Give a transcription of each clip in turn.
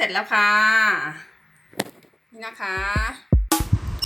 เสร็จแล้วค่ะ นี่นะคะ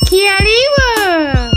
เคียริเวอร์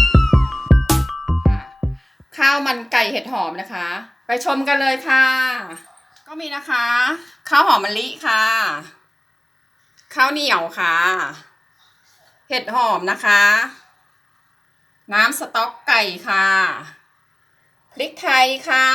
ข้าวมันไก่เห็ดหอมนะคะ ไปชมกันเลยค่ะ ก็มีนะคะ ข้าวหอมมะลิค่ะ ข้าวเหนียวค่ะ เห็ดหอมนะคะ น้ำสต๊อกไก่ค่ะพริกไทยค่ะ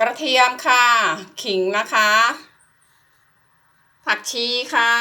กระเทียมค่ะ ขิงนะคะผัก ชีค่ะ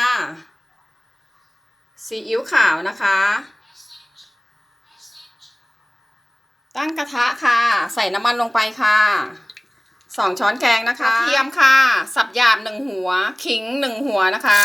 ซีอิ๊วขาวนะคะ ตั้งกระทะค่ะ ใส่น้ำมันลงไปค่ะสองช้อนแกงนะคะกระเทียมค่ะ สับหยาบหนึ่งหัว ขิงหนึ่งหัวนะคะ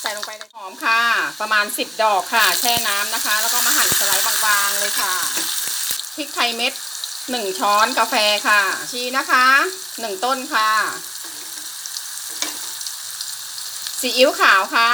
ใส่ลงไปในหอมค่ะ ประมาณสิบดอกค่ะ แช่น้ำนะคะ แล้วก็มาหั่นสไลด์บางๆเลยค่ะพริกไทยเม็ดหนึ่งช้อนกาแฟค่ะ ชีนะคะหนึ่งต้นค่ะ ซีอิ๊วขาวค่ะ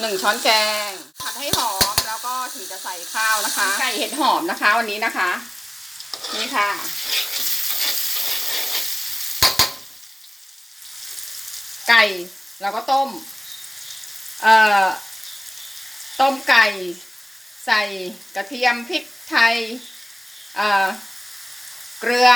หนึ่งช้อนแกงผัดให้หอมแล้วก็ถึงจะใส่ข้าวนะคะไก่เห็ดหอมนะคะ วันนี้นะคะ นี่ค่ะ ไก่เราก็ต้ม เอ่อ ต้มไก่ ใส่กระเทียมพริกไทย เอ่อ เกลือ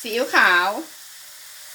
ซีอิ๊วขาว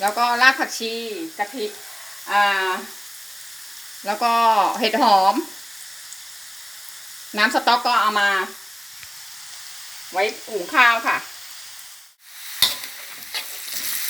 แล้วก็รากผักชีกระทิก อ่า แล้วก็เห็ดหอม น้ำสต๊อกก็เอามา ไว้อุ๋งข้าวค่ะ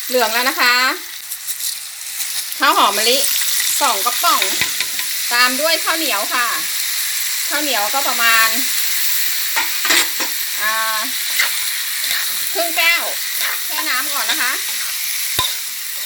เหลืองแล้วนะคะ ข้าวหอมมะลิสองกระป๋อง ตามด้วยข้าวเหนียวค่ะ ข้าวเหนียวก็ประมาณอ่าครึ่งแก้วแช่น้ำก่อนนะคะ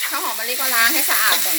ข้าวหอมมะลิก็ล้างให้สะอาดก่อน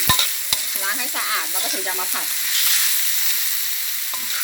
ล้างให้สะอาดแล้วก็ถึงจะมาผัด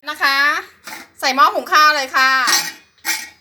นะคะ ใส่หม้อหุงข้าวเลยค่ะ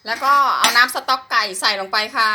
แล้วก็เอาน้ำสต๊อกไก่ใส่ลงไปค่ะ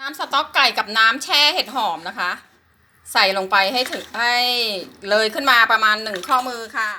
น้ำสต๊อกไก่กับน้ำแช่เห็ดหอมนะคะ ใส่ลงไปให้ถึงให้เลยขึ้นมาประมาณหนึ่งข้อมือค่ะ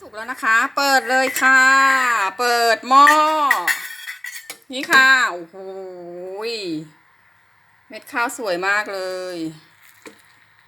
สุกแล้วนะคะ เปิดเลยค่ะ เปิดหม้อ นี่ค่ะ โอ้โห เม็ดข้าวสวยมากเลย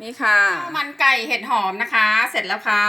นี่ค่ะข้าวมันไก่เห็ดหอมนะคะ เสร็จแล้วค่ะ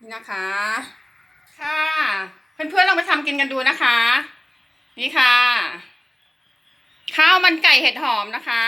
นี่นะคะ ค่ะเพื่อนๆลองไปทำกินกันดูนะคะ นี่ค่ะ ข้าวมันไก่เห็ดหอมนะคะ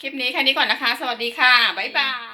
คลิปนี้แค่นี้ก่อนนะคะ สวัสดีค่ะ บ๊ายบาย